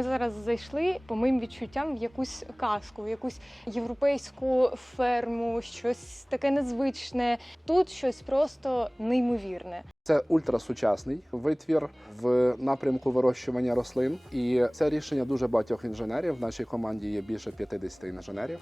Ми зараз зайшли, по моїм відчуттям, в якусь казку, в якусь європейську ферму, щось таке незвичне. Тут щось просто неймовірне. Це ультрасучасний витвір в напрямку вирощування рослин, і це рішення дуже багатьох інженерів. В нашій команді є більше 50 інженерів.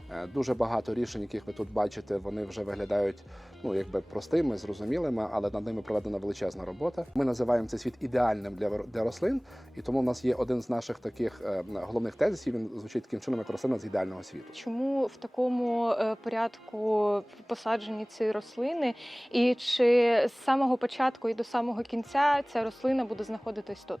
Е, Дуже багато рішень, яких ви тут бачите, вони вже виглядають ну якби простими, зрозумілими, але над ними проведена величезна робота. Ми називаємо цей світ ідеальним для для рослин, і тому в нас є один з наших таких е, головних тезисів. Він звучить таким чином, як рослина з ідеального світу. Чому в такому е, порядку посаджені ці рослини, і чи з самого початку і до самого кінця ця рослина буде знаходитись тут?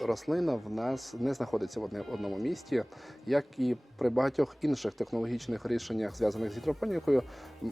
рослина в нас не знаходиться в одному місці, як і при багатьох інших технологічних рішеннях, зв'язаних з гідропонікою.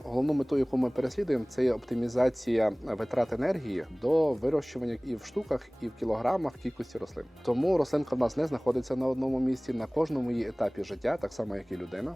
Головну мету, яку ми переслідуємо, це є оптимізація витрат енергії до вирощування і в штуках, і в кілограмах кількості рослин. Тому рослинка в нас не знаходиться на одному місці на кожному її етапі життя, так само як і людина.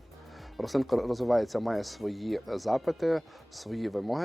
Рослинка розвивається, має свої запити, свої вимоги.